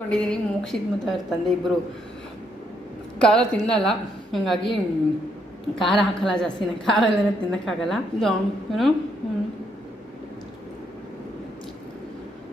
ಕೊಂಡಿದ್ದೀನಿ ಮೂಕ್ಷಿದ್ ಮತ್ತು ಅವ್ರ ತಂದೆ ಇಬ್ಬರು ಖಾರ ತಿನ್ನಲ್ಲ ಹಾಗಾಗಿ ಖಾರ ಹಾಕಲ್ಲ ಜಾಸ್ತಿನೇ ಖಾರ ಎಲ್ಲ ತಿನ್ನೋಕ್ಕಾಗಲ್ಲ. ಇದು ಏನು.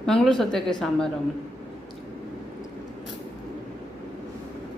ಮಂಗಳೂರು ಸೌತೆಕಾಯಿ ಸಾಂಬಾರು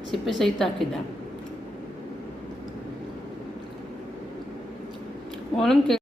ಸಿಪ್ಪೆ ಸಹಿತ ಹಾಕಿದ್ದ. ಕೇಳಿ.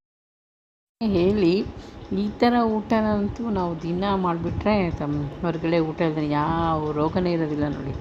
ಹೇಳಿ ಈ ಥರ ಊಟನಂತೂ ನಾವು ದಿನ ಮಾಡಿಬಿಟ್ರೆ ತಮ್ಮ ಹೊರಗಡೆ ಊಟ ಇಲ್ಲದೆ ಯಾವ ರೋಗನೇ ಇರೋದಿಲ್ಲ ನೋಡಿ.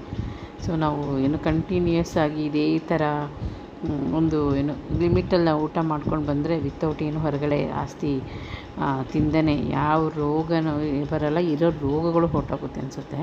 ಸೊ ನಾವು ಏನು ಕಂಟಿನ್ಯೂಯಸ್ ಆಗಿ ಇದೇ ಥರ ಒಂದು ಏನು ಲಿಮಿಟಲ್ಲಿ ನಾವು ಊಟ ಮಾಡ್ಕೊಂಡು ಬಂದರೆ ವಿತೌಟ್ ಏನು ಹೊರಗಡೆ ಜಾಸ್ತಿ ತಿಂದೇ ಯಾವ ರೋಗನೂ ಬರಲ್ಲ, ಇರೋ ರೋಗಗಳು ಹೊರಟೋಗುತ್ತೆ ಅನಿಸುತ್ತೆ.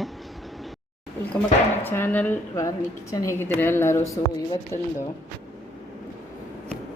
Welcome back to my channel Varni kitchen ಹೇಗಿದ್ದೀರಾ ಎಲ್ಲರೂ? ಸೊ ಇವತ್ತೊಂದು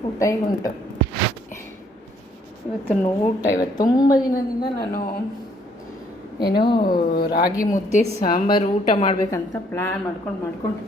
ಊಟ ಉಂಟು ಇವತ್ತು ನೂಟ, ಇವತ್ತು ತುಂಬ ದಿನದಿಂದ ನಾನು ಏನೋ ರಾಗಿ ಮುದ್ದೆ, ಸಾಂಬಾರು, ಊಟ ಮಾಡಬೇಕಂತ ಪ್ಲ್ಯಾನ್ ಮಾಡ್ಕೊಂಡು ಮಾಡ್ಕೊಂಡು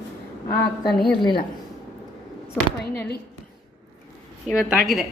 ಆಗ್ತಾನೇ ಇರಲಿಲ್ಲ. ಸೊ ಫೈನಲಿ ಇವತ್ತಾಗಿದೆ.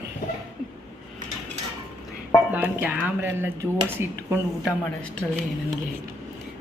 ನಾನು ಕ್ಯಾಮ್ರ ಎಲ್ಲ ಜೋಡಿಸಿ ಇಟ್ಕೊಂಡು ಊಟ ಮಾಡೋಷ್ಟರಲ್ಲಿ ನನಗೆ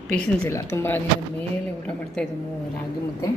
ಪೇಷನ್ಸ್ ಇಲ್ಲ. ತುಂಬ ದಿನದ ಮೇಲೆ ಊಟ ಮಾಡ್ತಾಯಿದ್ದೀನಿ ರಾಗಿ ಮುದ್ದೆ.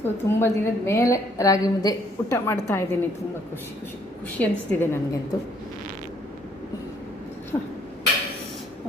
ಸೊ ತುಂಬ ದಿನದ ಮೇಲೆ ರಾಗಿ ಮುದ್ದೆ ಊಟ ಮಾಡ್ತಾ ಇದ್ದೀನಿ. ತುಂಬ ಖುಷಿ ಖುಷಿ ಖುಷಿ ಅನಿಸ್ತಿದೆ ನನಗಂತೂ.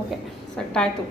ಓಕೆ ಸಟ್ಟಾಯಿತು.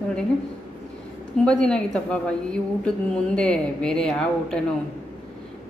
ನೋಡಿ ತುಂಬ ದಿನ ಆಗಿತ್ತಪ್ಪ ಈ ಊಟದ ಮುಂದೆ ಬೇರೆ ಯಾವ ಊಟನೂ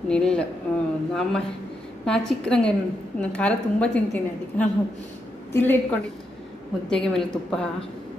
ನಿಲ್ಲ ನಮ್ಮ, ನಾ ಚಿಕ್ಕದಂಗೆ ನಾನು ಖಾರ ತುಂಬ ತಿಂತೀನಿ, ಅದಕ್ಕೆ ನಾನು ತಿಲ್ಲೆ ಮುದ್ದೆಗೆ ಮೇಲೆ ತುಪ್ಪ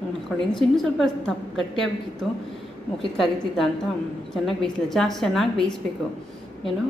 ಹಾಕ್ಕೊಂಡಿದ್ದೀನಿ ಸೊ ಇನ್ನೂ ಸ್ವಲ್ಪ ದಪ್ಪ ಗಟ್ಟಿಯಾಗಬೇಕಿತ್ತು ಮುಖಕ್ಕೆ ಕರಿತಿದ್ದ ಅಂತ ಚೆನ್ನಾಗಿ ಬೇಯಿಸಿಲ್ಲ ಜಾಸ್ತಿ ಚೆನ್ನಾಗಿ ಬೇಯಿಸ್ಬೇಕು. ಏನು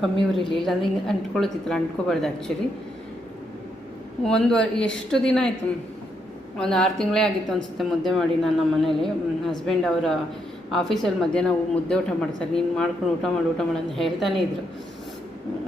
ಕಮ್ಮಿ ಉರಿಲಿ ಇಲ್ಲಾಂದ್ರೆ ಹಿಂಗೆ ಅಂಟ್ಕೊಳ್ಳುತ್ತಿತ್ತಲ್ಲ, ಅಂಟ್ಕೋಬಾರ್ದು ಆ್ಯಕ್ಚುಲಿ ಒಂದು ಎಷ್ಟು ದಿನ ಆಯಿತು? ಒಂದು ಆರು ತಿಂಗಳೇ ಆಗಿತ್ತು ಅನಿಸುತ್ತೆ ಮುದ್ದೆ ಮಾಡಿ ನಾನು ನಮ್ಮ ಮನೇಲಿ ಹಸ್ಬೆಂಡ್ ಅವರ ಆಫೀಸಲ್ಲಿ ಮಧ್ಯಾಹ್ನ ಮುದ್ದೆ ಊಟ ಮಾಡ್ತಾರೆ. ನೀನು ಮಾಡ್ಕೊಂಡು ಊಟ ಮಾಡಿ, ಊಟ ಮಾಡು ಅಂತ ಹೇಳ್ತಾನೆ ಇದ್ರು.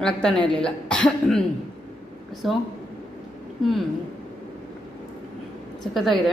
ಆಗ್ತಾನೆ ಇರಲಿಲ್ಲ. ಸೊ ಹ್ಞೂ ಸಖತ್ತಾಗಿದೆ.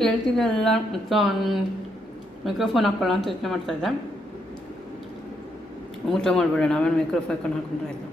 ಹೇಳ್ತಿದ್ದೆಲ್ಲ ಮೈಕ್ರೋಫೋನ್ ಹಾಕ್ಕೊಳ್ಳೋ ಅಂತ ಯೋಚನೆ ಮಾಡ್ತಾಯಿದ್ದೆ ಊಟ ಮಾಡಿಬಿಡೋಣ ನಾವೇನು ಮೈಕ್ರೋಫೋನ್ ಹಾಕೊಂಡು ಹಾಕೊಂಡ್ರೆ ಆಯಿತು.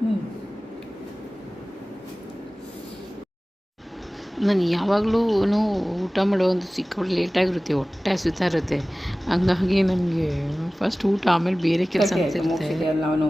ಹ್ಞೂ ನಾನು ಯಾವಾಗಲೂ ಊಟ ಮಾಡೋ ಒಂದು ಸಿಕ್ಕಾಪಟ್ಟೆ ಲೇಟಾಗಿರುತ್ತೆ ಹೊಟ್ಟೆ ಹಸಿತಾ ಇರುತ್ತೆ. ಹಂಗಾಗಿ ನನಗೆ ಫಸ್ಟ್ ಊಟ ಆಮೇಲೆ ಬೇರೆ ಕೆಲಸ ಅಲ್ಲ ಅವನು.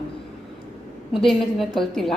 ಮುದ್ದೆ ಇನ್ನೂ ತಿನ್ನೋದು ಕಲ್ತಿಲ್ಲ.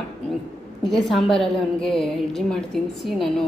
ಇದೇ ಸಾಂಬಾರಲ್ಲಿ ಅವನಿಗೆ ಇಡ್ಲಿ ಮಾಡಿ ತಿನ್ನಿಸಿ ನಾನು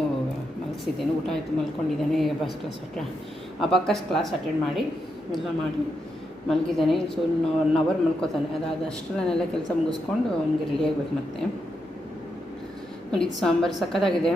ಮಲಗಿಸಿದ್ದೇನೆ. ಊಟ ಆಯಿತು, ಮಲ್ಕೊಂಡಿದ್ದಾನೆ ಬಸ್ ಕ್ಲಾಸ್ ಹತ್ರ ಆ ಬಕ್ಕಸ್ ಕ್ಲಾಸ್ ಅಟೆಂಡ್ ಮಾಡಿ ಎಲ್ಲ ಮಾಡಿ ಮಲಗಿದ್ದಾನೆ. ಸೊ ಒನ್ ಅವರ್ ಮಲ್ಕೋತಾನೆ. ಅದಾದಷ್ಟು ನಾನೆಲ್ಲ ಕೆಲಸ ಮುಗಿಸ್ಕೊಂಡು ಅವನಿಗೆ ರೆಡಿ ಆಗಬೇಕು ಮತ್ತೆ. ನೋಡಿ, ಇದು ಸಾಂಬಾರು ಸಕ್ಕತ್ತಾಗಿದೆ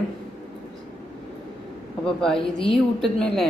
ಅಬ್ಬಬ್ಬ, ಇದು ಈ ಊಟದ ಮೇಲೆ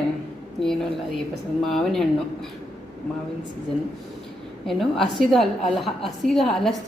ಏನೂ ಅಲ್ಲ. ಈ ಪಸಂದ್ ಮಾವಿನ ಹಣ್ಣು, ಮಾವಿನ ಸೀಸನ್ ಏನು, ಹಸಿದ ಅಲ್ ಅಲ್ಲ ಹಸಿದ ಹಲಸು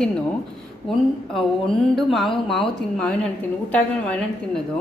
ತಿನ್ನು ಉಂಡು ಮಾವು ಮಾವು ತಿನ್, ಮಾವಿನ ಹಣ್ಣು ತಿನ್ನು ಊಟ ಆದಮೇಲೆ ಮಾವಿನ ಹಣ್ಣು ತಿನ್ನೋದು.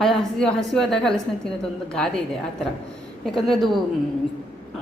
ಹಸಿ ಹಸಿವಾದಾಗ ಹಲಸಿನ ತಿನ್ನೋದು ಒಂದು ಗಾದೆ ಇದೆ, ಆ ಥರ. ಯಾಕಂದರೆ ಅದು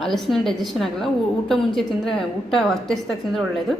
ಹಲಸಿನ ಡೈಜೆಷನ್ ಆಗಲ್ಲ. ಊಟ ಮುಂಚೆ ತಿಂದರೆ, ಊಟ ಹೊಟ್ಟೆಸ್ದಾಗ ತಿಂದರೆ ಒಳ್ಳೆಯದು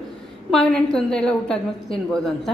ಮಾವಿನ ಹಣ್ಣು ತೊಂದರೆ ಎಲ್ಲ ಊಟ ಆದ್ಮೇಲೆ ತಿನ್ಬೋದು ಅಂತ.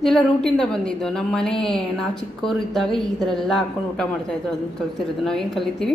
ಇದೆಲ್ಲ ರೂಟಿಂದ ಬಂದಿದ್ದು. ನಮ್ಮ ಮನೆ, ನಾವು ಚಿಕ್ಕವರು ಇದ್ದಾಗ ಈ ಥರ ಎಲ್ಲ ಹಾಕ್ಕೊಂಡು ಊಟ ಮಾಡ್ತಾಯಿದ್ರು ಅದನ್ನ ಕಲ್ತಿರೋದು. ನಾವೇನು ಕಲಿತೀವಿ?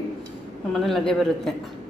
ನಮ್ಮ ಮನೇಲಿ ಅದೇ ಬರುತ್ತೆ.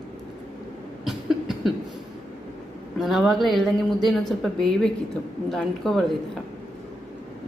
ನಾನು ಆವಾಗಲೇ ಹೇಳ್ದಂಗೆ ಮುದ್ದೆ ಇನ್ನೊಂದು ಸ್ವಲ್ಪ ಬೇಯಬೇಕಿತ್ತು. ಅಂಟ್ಕೋಬಾರ್ದು ಈ ಥರ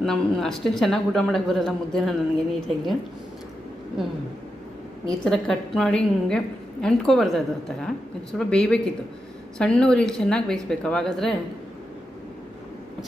ನಮ್ಮ ಅಷ್ಟೇನು ಚೆನ್ನಾಗಿ ಊಟ ಮಾಡೋಕ್ಕೆ ಬರಲ್ಲ ಮುದ್ದೆನ ನನಗೆ ನೀಟಾಗಿ. ಈ ಥರ ಕಟ್ ಮಾಡಿ ಹಿಂಗೆ ಅಂಟ್ಕೋಬಾರ್ದು ಅದು ಆ ಥರ ಸ್ವಲ್ಪ ಬೇಯಬೇಕಿತ್ತು. ಸಣ್ಣ ಊರಿಲಿ ಚೆನ್ನಾಗಿ ಬೇಯಿಸ್ಬೇಕು. ಅವಾಗಾದರೆ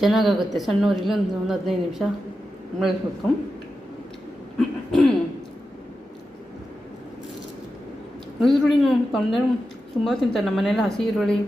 ಚೆನ್ನಾಗಾಗುತ್ತೆ. ಸಣ್ಣ ಊರಿಲಿ ಒಂದು ಒಂದು ಹದಿನೈದು ನಿಮಿಷ ಬೇಯಿಸ್ಬೇಕು. ಈರುಳ್ಳಿ ಅಂದರೆ ತುಂಬ ತಿಂತಾರೆ. ನಮ್ಮ ಮನೆಯಲ್ಲಿ ಹಸಿ ಈರುಳ್ಳಿ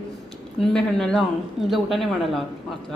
ನಿಂಬೆಹಣ್ಣೆಲ್ಲ ಇದು ಊಟನೇ ಮಾಡಲ್ಲ ಮಾತ್ರ.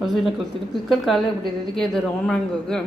ಹಸುವಿನ ಕಲ್ತಿದ್ದು ಪಿಕ್ಕಲ್ ಖಾಲಿ ಆಗಿಬಿಟ್ಟಿದೆ. ಅದಕ್ಕೆ ಇದು ರೋಮಂಗಿಗೆ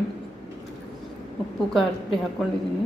ಉಪ್ಪು, ಖಾರ ಪುಡಿ ಹಾಕ್ಕೊಂಡಿದ್ದೀನಿ.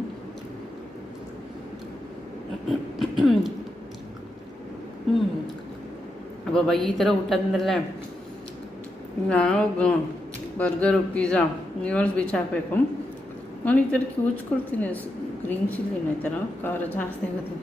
ಹ್ಞೂ ಅಬ್ಬಬ್ಬ, ಈ ಥರ ಊಟ ಅಂದರಲ್ಲೇ ನಾವು ಬರ್ಗರು, ಪಿಜ್ಜಾ ನ್ಯೂಯಾರ್ಕ್ ಬೀಚ್ ಹಾಕಬೇಕು. ನಾನು ಈ ಥರ ಕ್ಯೂಚ್ಕೊಳ್ತೀನಿ ಗ್ರೀನ್ ಚಿಲ್ಲಿನ ಈ ಥರ. ಖಾರ ಜಾಸ್ತಿ ಆಗುತ್ತೆ.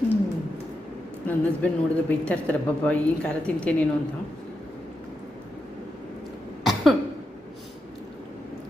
ಹ್ಞೂ ನನ್ನ ಹಸ್ಬೆಂಡ್ ನೋಡಿದ್ರೆ ಬೈತಾ ಇರ್ತಾರೆ ಬಾಬಾ ಈ ಖಾರ ತಿಂತೇನೇನು ಅಂತ.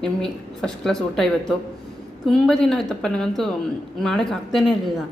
ಎಮ್ಮಿ ಫಸ್ಟ್ ಕ್ಲಾಸ್ ಊಟ ಇವತ್ತು. ತುಂಬ ದಿನ ಆಯ್ತಪ್ಪ, ನನಗಂತೂ ಮಾಡೋಕ್ಕೆ ಆಗ್ತಾನೇ ಇರಲಿಲ್ಲ.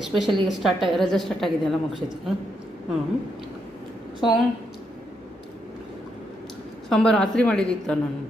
ಎಸ್ಪೆಷಲಿ ಸ್ಟಾರ್ಟ್ ರಜೆ ಸ್ಟಾರ್ಟ್ ಆಗಿದೆಯಲ್ಲ ಮೋಕ್ಷಿತ್. ಹ್ಞೂ ಸೊ ಸಾಂಬಾರು ರಾತ್ರಿ ಮಾಡಿದ್ದಿತ್ತು ನಾನು.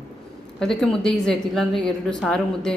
ಅದಕ್ಕೆ ಮುದ್ದೆ ಈಸಿ ಆಯ್ತು. ಇಲ್ಲಾಂದರೆ ಎರಡು ಸಾರು ಮುದ್ದೆ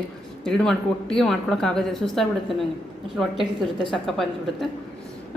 ಎರಡು ಮಾಡ್ಕೊ, ಒಟ್ಟಿಗೆ ಸುಸ್ತಾಗಿ ಬಿಡುತ್ತೆ ನನಗೆ ಅಷ್ಟು ಹೊಟ್ಟೆ ಕಿತ್ತಿರುತ್ತೆ ಸಕ್ಕಪ್ಪ ಅನಿಸ್ಬಿಡುತ್ತೆ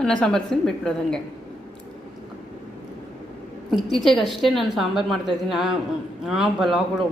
ಅನ್ನ ಸಾಂಬಾರು ತಿಂದು ಬಿಟ್ಬಿಡೋದು ಹಂಗೆ. ಇತ್ತೀಚೆಗೆ ಅಷ್ಟೇ ನಾನು ಸಾಂಬಾರು ಮಾಡ್ತಾಯಿದ್ದೀನಿ ಆ ಆ ಬಲಾಗಳು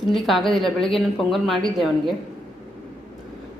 ತಿನ್ಲಿಕ್ಕೆ ಆಗೋದಿಲ್ಲ. ಬೆಳಗ್ಗೆ ನಾನು ಪೊಂಗಲ್ ಮಾಡಿದ್ದೆ ಅವನಿಗೆ.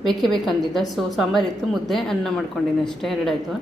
ಬೇಕೇ ಬೇಕಂದಿದ್ದ ಸೊ ಸಾಂಬಾರಿತ್ತು ಮುದ್ದೆ, ಅನ್ನ ಮಾಡ್ಕೊಂಡಿದ್ದೆ ಅಷ್ಟೇ. ಎರಡಾಯಿತು.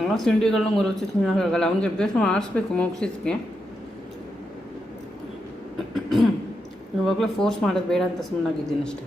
ಆ ತಿಂಡಿಗಳನ್ನ ಮೂರು ಹೊತ್ತು ತಿನ್ನೋಕ್ಕಾಗಲ್ಲ ಅವನಿಗೆ ಅಭ್ಯಾಸ ಮಾಡಿಸ್ಬೇಕು ಮೋಕ್ಷಿತ್ಗೆ. ಇವಾಗಲೂ ಫೋರ್ಸ್ ಮಾಡೋದು ಬೇಡ ಅಂತ ಸುಮ್ಮನಾಗಿದ್ದೀನಿ ಅಷ್ಟೇ.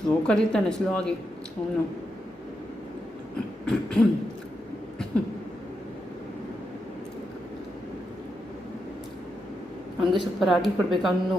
ಸ್ಲೋ ಕರೀತಾನೆ ಸ್ಲೋ ಆಗಿ. ಅವನು. ಹಂಗೆ ಸ್ವಲ್ಪ ರಾಗಿ ಕೊಡಬೇಕು. ಅವನು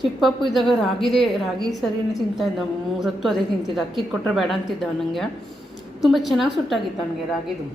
ಚಿಕ್ಕ ಪಾಪು ಇದ್ದಾಗ ರಾಗಿದೇ, ರಾಗಿ ಸರಿನೇ ತಿಂತಾ ಇದ್ದ. ಮೂರೊತ್ತು ಅದೇ ತಿಂತಿದ್ದ. ಅಕ್ಕಿ ಕೊಟ್ಟರೆ ಬೇಡ ಅಂತಿದ್ದ ನನಗೆ ತುಂಬ ಚೆನ್ನಾಗಿ ಸುಟ್ಟಾಗಿತ್ತು ನನಗೆ ರಾಗಿದು.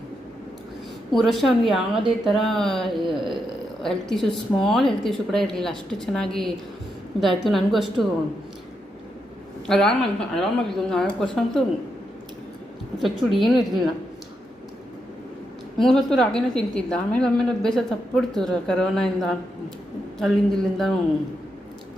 ಮೂರು ವರ್ಷ ಅವ್ನಿಗೆ ಯಾವುದೇ ಥರ health issue small health issue ಕೂಡ ಇರಲಿಲ್ಲ. ಅಷ್ಟು ಚೆನ್ನಾಗಿ ಇದಾಯಿತು. ನನಗೂ ಅಷ್ಟು ಆರಾಮಾಗಿ ಆರಾಮಾಗಿದ್ದು. ನಾಲ್ಕು ವರ್ಷ ಅಂತೂ ಚಚ್ಚುಡಿ ಏನೂ ಇರಲಿಲ್ಲ. ಮೂರು ಹೊತ್ತು ರಾಗಿನೇ ತಿಂತಿದ್ದ. ಆಮೇಲೆ ಆಮೇಲೆ ಅಭ್ಯಾಸ ತಪ್ಪಿಡ್ತು. ಕರೋನಾಯಿಂದ, ಅಲ್ಲಿಂದ ಇಲ್ಲಿಂದ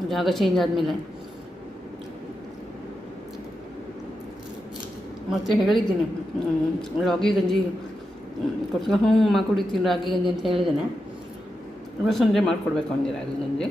ಜಾಗ ಚೇಂಜ್ ಆದಮೇಲೆ. ಮತ್ತೆ ಹೇಳಿದ್ದೀನಿ. ರಾಗಿ ಗಂಜಿ ಕೊಟ್ಟು ಹ್ಞೂ ಕುಡಿತೀನಿ ರಾಗಿ ಗಂಜಿ ಅಂತ ಹೇಳಿದ್ದೇನೆ. ಸಂಜೆ ಮಾಡಿಕೊಡ್ಬೇಕು ಅವನಿಗೆ ರಾಗಿ ಗಂಜಿ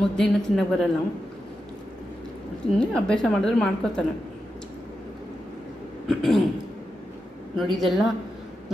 ಮುದ್ದೆಯನ್ನು ತಿನ್ನೋಕೆ ಬರಲ್ಲ ತಿಂದು ಅಭ್ಯಾಸ ಮಾಡಿದ್ರೆ ಮಾಡ್ಕೋತಾನೆ. ನೋಡಿ, ಇದೆಲ್ಲ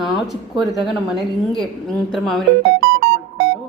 ನಾವು ಚಿಕ್ಕವರಿದ್ದಾಗ ನಮ್ಮ ಮನೇಲಿ ಹಿಂಗೆ ಒಂಥರ ಮಾವಿನ ಕಟ್ ಮಾಡಿಕೊಂಡು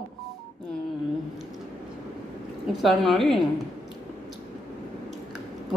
ಸಾರು ಮಾಡಿ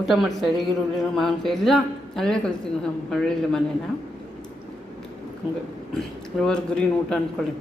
ಊಟ ಮಾಡ್ತಾರೆ ಈರುಳ್ಳಿ, ಮಾವಿನಕಾಯಿ ಎಲ್ಲ ಅಲ್ಲೇ ಕಲ್ತೀನಿ ನಮ್ಮ ಹಳ್ಳಿಯಲ್ಲಿ ಮನೇನ. ಹಂಗೆ ರಿವರ್ ಗ್ರೀನ್ ಊಟ ಅಂದ್ಕೊಳ್ಳಿ.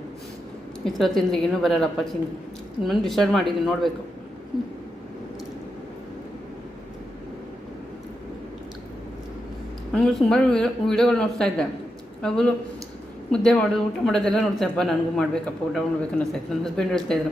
ಈ ಥರ ತಿಂದರೆ ಏನೂ ಬರೋಲ್ಲಪ್ಪ ಚಿನ್ನ ಇನ್ನೊಂದು ಡಿಸೈಡ್ ಮಾಡಿದ್ದೀನಿ, ನೋಡಬೇಕು. ನನಗೂ ಸುಮಾರು ವೀಡಿಯೋಗಳು ನೋಡ್ತಾ ಇದ್ದೆ. ಅವರು ಮುದ್ದೆ ಮಾಡೋದು ಊಟ ಮಾಡೋದೆಲ್ಲ ನೋಡ್ತಾಯಪ್ಪ ನನಗೂ ಮಾಡಬೇಕಪ್ಪ, ಊಟ ಮಾಡ್ಬೇಕು ಅನ್ನಿಸ್ತಾಯಿತ್ತು ನನ್ನ ಹಸ್ಬೆಂಡ್ ಹೇಳ್ತಾಯಿದ್ರು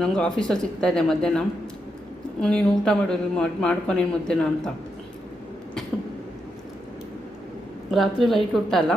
ನನಗೂ ಆಫೀಸಲ್ಲಿ ಸಿಗ್ತಾಯಿದೆ ಮಧ್ಯಾಹ್ನ. ನೀನು ಊಟ ಮಾಡು ಮಾಡ್ಕೊ ನೀನು ಮುದ್ದೆನ ಅಂತ. ರಾತ್ರಿ ಲೈಟ್ ಊಟ ಅಲ್ಲ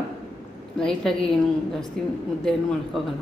ಲೈಟಾಗಿ ಏನು ಜಾಸ್ತಿ ಮುದ್ದೆ ಏನು ಮಾಡ್ಕೋಗಲ್ಲ.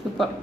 ಸೂಪರ್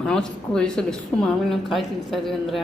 ನಾವು ಚಿಕ್ಕ ವಯಸ್ಸಲ್ಲಿ ಎಷ್ಟು ಮಾವಿನಕಾಯಿ ತಿಂತಾಯಿದ್ವಿ ಅಂದರೆ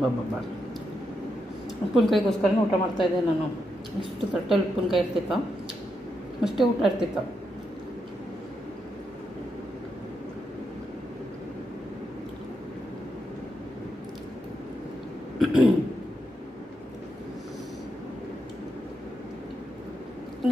ಬಬ್ಬಬ್ಬ ಉಪ್ಪಿನಕಾಯಿಗೋಸ್ಕರನೇ ಊಟ ಮಾಡ್ತಾಯಿದ್ದೆ ನಾನು ಎಷ್ಟು ತಟ್ಟೆಲಿ ಉಪ್ಪಿನಕಾಯಿ ಇರ್ತಿತ್ತು ಅಷ್ಟೇ ಊಟ ಇರ್ತಿತ್ತು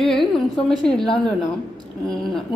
ಏನು ಇನ್ಫಾರ್ಮೇಷನ್ ಇಲ್ಲ ಅಂದ್ರೂ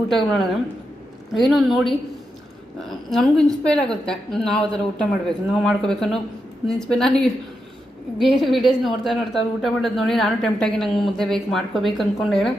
ಊಟ ಮಾಡೋಣ ಏನೋ ನೋಡಿ ನಮಗೂ ಇನ್ಸ್ಪೈರ್ ಆಗುತ್ತೆ. ನಾವು ಅದರ ಊಟ ಮಾಡಬೇಕು, ನಾವು ಮಾಡ್ಕೋಬೇಕು ಅನ್ನೋ ಇನ್ಸ್ಪೈರ್ ನಾನು ಬೇರೆ ವೀಡಿಯೋಸ್ ನೋಡ್ತಾ ನೋಡ್ತಾ ಊಟ ಮಾಡೋದು ನೋಡಿ, ನಾನು ಟೆಂಪ್ಟಾಗಿ ನಂಗೆ ಮುದ್ದೆ ಬೇಕು, ಮಾಡ್ಕೋಬೇಕು ಅಂದ್ಕೊಂಡು ಹೇಳಿ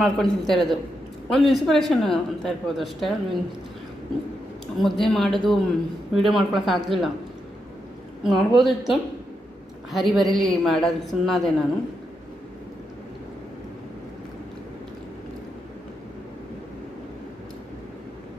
ಮಾಡ್ಕೊಂಡು ತಿಂತಾ ಇರೋದು. ಒಂದು ಇನ್ಸ್ಪಿರೇಷನ್ ಅಂತ ಇರ್ಬೋದು ಅಷ್ಟೇ. ಮುದ್ದೆ ಮಾಡೋದು ವೀಡಿಯೋ ಮಾಡ್ಕೊಳಕ್ಕಾಗಲಿಲ್ಲ ನೋಡ್ಬೋದಿತ್ತು. ಹರಿ ಬರೀಲಿ ಮಾಡೋದು ಸುಮ್ಮನಾದೆ ನಾನು.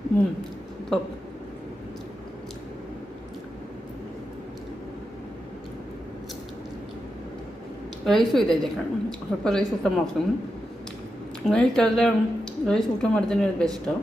ಹ್ಞೂ ಪಪ್ಪ ರೈಸು ಇದೆ ಇದಕ್ಕೆ ಸ್ವಲ್ಪ ರೈಸ್ ಊಟ ಮಾಡ್ತೀನಿ. ನೈಟ್ ಆದರೆ ರೈಸ್ ಊಟ ಮಾಡ್ದೇನೆ ಬೆಸ್ಟು.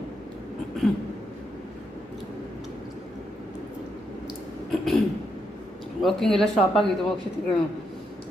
ವಾಕಿಂಗ್ ಎಲ್ಲ ಸ್ಟಾಪ್ ಆಗಿದೆ ಹೋಗ್ತಿತ್ತು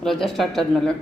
ರಜಾ ಸ್ಟಾರ್ಟ್ ಆದಮೇಲೆ.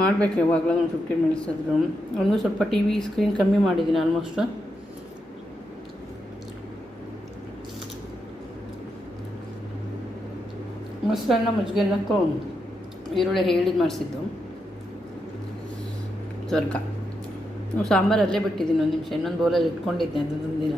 ಮಾಡಬೇಕು ಯಾವಾಗಲೂ ಒಂದು ಫಿಫ್ಟೀನ್ ಮಿನಿಟ್ಸ್ ಆದರೂ. ಒಂದು ಸ್ವಲ್ಪ ಟಿ ವಿ ಸ್ಕ್ರೀನ್ ಕಮ್ಮಿ ಮಾಡಿದ್ದೀನಿ ಆಲ್ಮೋಸ್ಟ್ ಮೊಸರನ್ನ ಮಜ್ಜಿಗೆನ್ನಕ್ಕೂ ಈರುಳ್ಳಿ ಹೇಳಿದ್ದು ಮಾಡಿಸಿದ್ದು. ಸ್ವರ್ಗ. ಸಾಂಬಾರು ಅಲ್ಲೇ ಬಿಟ್ಟಿದ್ದೀನಿ ಒಂದು ನಿಮಿಷ, ಇನ್ನೊಂದು ಬೋಲಲ್ಲಿ ಇಟ್ಕೊಂಡಿದ್ದೆ, ಅದು ತಂದಿಲ್ಲ.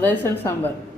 ರೈಸಲ್ಲಿ ಸಾಂಬಾರು.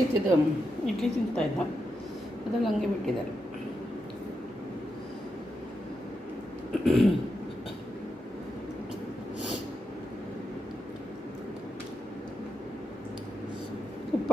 ಮೋಕ್ಷಿತಿದ್ದು ಇಡ್ಲಿ ತಿಂತಾ ಇದ್ದ? ಅದ್ರಲ್ಲಿ ಹಂಗೆ ಬಿಟ್ಟಿದ್ದಾರೆ ತುಪ್ಪ.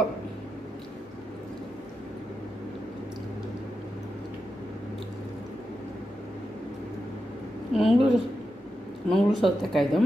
ಮಂಗಳೂರು ಮಂಗಳೂರು ಸೌತೆಕಾಯ್ದು.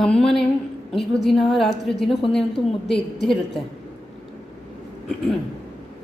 ನಮ್ಮನೆ ಈಗಲೂ ದಿನ ರಾತ್ರಿ ದಿನಕ್ಕೊಂದೇನಂತೂ ಮುದ್ದೆ ಇದ್ದೇ ಇರುತ್ತೆ.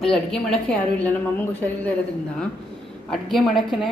ಅಲ್ಲಿ ಅಡುಗೆ ಮಾಡೋಕ್ಕೆ ಯಾರೂ ಇಲ್ಲ, ನಮ್ಮ ಅಮ್ಮಂಗೆ ಹುಷಾರಿಲ್ಲದೆ ಇರೋದ್ರಿಂದ ಅಡುಗೆ ಮಾಡೋಕ್ಕೇ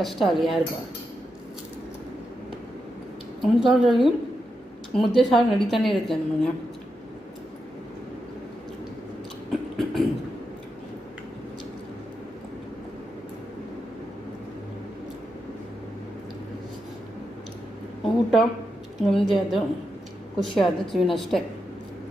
ಕಷ್ಟ ಅಲ್ಲಿ ಯಾರಿಗೂ. ಅಂಥದ್ರಲ್ಲಿ ಮುದ್ದೆ ಸಾರು ನಡೀತಾನೆ ಇರುತ್ತೆ ನಮ್ಮನೆ ಊಟ. ನೆಮ್ಮದಿ ಅದು ಖುಷಿ ಆದ ಜೀವನ ಅಷ್ಟೇ.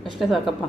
ಅಷ್ಟೇ ಸಾಕಪ್ಪ.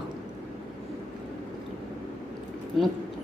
ಮತ್ತ್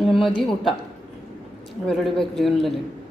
ನೆಮ್ಮದಿ ಊಟ. ಎರಡು ಬೇಕು ಜೀವನದಲ್ಲಿ.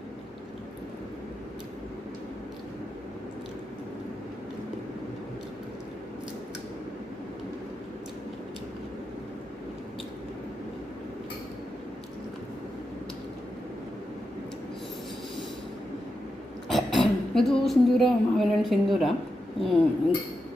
ಇದು ಸಿಂಧೂರ ಮಾವಿನ ಹಣ್ಣು ಸಿಂಧೂರ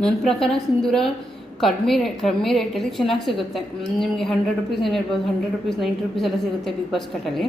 ನನ್ನ ಪ್ರಕಾರ ಸಿಂಧೂರ ಕಡಿಮೆ ರೇ ಕಡಿಮೆ ರೇಟಲ್ಲಿ ಚೆನ್ನಾಗಿ ಸಿಗುತ್ತೆ. ನಿಮಗೆ ಹಂಡ್ರೆಡ್ ರುಪೀಸ್ ಏನಿರ್ಬೋದು ಹಂಡ್ರೆಡ್ ರುಪೀಸ್ ನೈಂಟಿ ರುಪೀಸ್ ಎಲ್ಲ ಸಿಗುತ್ತೆ ಬಿಗ್ ಬಾಸ್ಕೆಟಲ್ಲಿ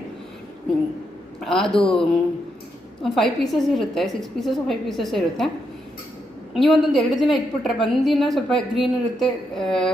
ಅದು ಫೈವ್ ಪೀಸಸ್ ಇರುತ್ತೆ ಸಿಕ್ಸ್ ಪೀಸಸ್ ಫೈವ್ ಪೀಸಸ್ ಇರುತ್ತೆ. ನೀವೊಂದೊಂದು ಎರಡು ದಿನ ಇಟ್ಬಿಟ್ರೆ ಒಂದಿನ ಸ್ವಲ್ಪ ಗ್ರೀನ್ ಇರುತ್ತೆ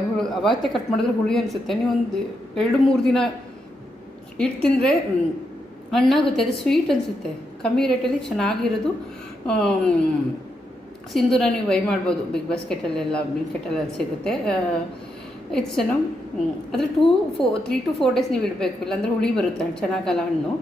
ಹುಳು, ಅವತ್ತೇ ಕಟ್ ಮಾಡಿದ್ರೆ ಹುಳಿ ಅನಿಸುತ್ತೆ. ನೀವೊಂದು ಎರಡು, ಮೂರು ದಿನ ಇಟ್ಟು ತಿಂದರೆ ಹಣ್ಣಾಗುತ್ತೆ, ಅದು ಸ್ವೀಟ್ ಅನಿಸುತ್ತೆ. ಕಮ್ಮಿ ರೇಟಲ್ಲಿ ಚೆನ್ನಾಗಿರೋದು. ಸಿಂಧೂರ ನೀವು ಬೈ ಮಾಡ್ಬೋದು. ಬಿಗ್ ಬಾಸ್ಕೆಟಲ್ಲೆಲ್ಲ ಬ್ಲಿಂಕೆಟಲ್ಲಿ ಸಿಗುತ್ತೆ. ಇಟ್ಸ್ ಏನೋ ಅಂದರೆ two four three to four days ನೀವು ಇಡಬೇಕು. ಇಲ್ಲಾಂದರೆ ಹುಳಿ ಬರುತ್ತೆ ಚೆನ್ನಾಗಲ್ಲ ಹಣ್ಣು.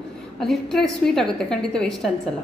ಅದು ಇಟ್ಟರೆ ಸ್ವೀಟ್ ಆಗುತ್ತೆ. ಖಂಡಿತ ವೇಸ್ಟ್ ಅನಿಸಲ್ಲ.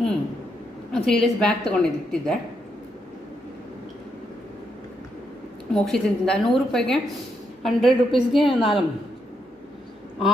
ಹ್ಞೂ ತ್ರೀ ಡೇಸ್ ಬ್ಯಾಗ್ ತೊಗೊಂಡಿದ್ದು ಇಟ್ಟಿದ್ದೆ. ಮೋಕ್ಷಿ ತಿಂತಿದ್ದ. ನೂರು ರೂಪಾಯಿಗೆ ಹಂಡ್ರೆಡ್ ರುಪೀಸ್ಗೆ ನಾಲ್ಕು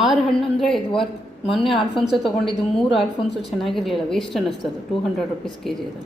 ಆರು ಹಣ್ಣು ಅಂದರೆ ಇದು ವರ್ತ್ ಮೊನ್ನೆ ಆಲ್ಫೋನ್ಸು ತೊಗೊಂಡಿದ್ದು ಮೂರು ಆಲ್ಫೋನ್ಸು ಚೆನ್ನಾಗಿರಲಿಲ್ಲ ವೇಸ್ಟ್ ಅನ್ನಿಸ್ತದೆ two hundred rupees K G ಇದೆ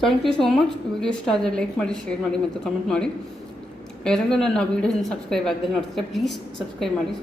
thank you so much video ಇಷ್ಟ ಆದರೆ ಲೈಕ್ ಮಾಡಿ ಶೇರ್ ಮಾಡಿ ಮತ್ತು ಕಮೆಂಟ್ ಮಾಡಿ. ಯಾರಾದರೂ ನನ್ನ ವೀಡಿಯೋನ ಸಬ್ಸ್ಕ್ರೈಬ್ ಆಗದೆ ನೋಡ್ತಾರೆ ಪ್ಲೀಸ್ ಸಬ್ಸ್ಕ್ರೈಬ್ ಮಾಡಿ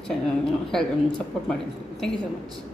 ಸಪೋರ್ಟ್ ಮಾಡಿ ಥ್ಯಾಂಕ್ ಯು ಸೊ ಮಚ್